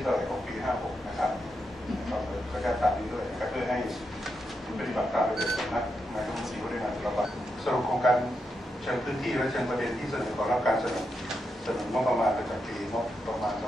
ที่เท่าไหร่ของปี 56 นะครับก็ก็จะตามนี้ด้วยนะครับเพื่อให้ปฏิบัติตามระเบียบสำนักนายกรัฐมนตรีว่าด้วยงานระบาดสรุปโครงการเชิงพื้นที่และเชิงประเด็นที่เสนอขอรับการสนับสนุนงบประมาณประจำปีงบประมาณ 2550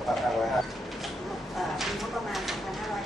ปีงบประมาณ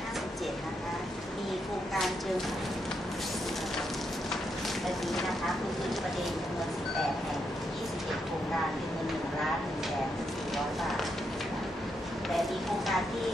2557 นะคะ มีโครงการเชิงแบบนี้นะคะคือพื้นประเด็นจำนวน 18 แห่ง 21 โครงการเป็นเงิน1ล้าน1แสน400 บาทนะคะแต่มีโครง การที่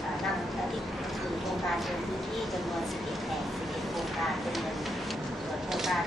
เอ่อนำและที่คือโครงการเชิงพื้นที่จำนวน11แห่ง11โครงการเป็นเงินส่วนโครงการ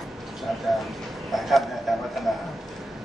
อาจารย์หลายท่านเนี่ยอาจารย์วัฒนา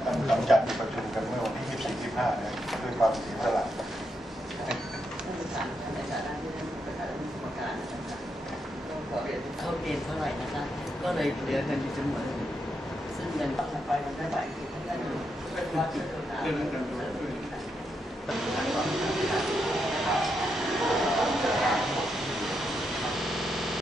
ท่านกำจัดประชุมกันเมื่อวันที่ 24 25เนี่ยด้วยความเสียสละท่านประธานท่านอาจารย์ที่ท่านประธานกรรมการนะครับเราขอเรียนเข้าเกณฑ์เท่าไหร่นะคะก็เลยเหลือเงินอยู่จำนวนซึ่งเงินต้องไปมันได้ไปคือท่านได้ดูช่วยวัดช่วยดูนะ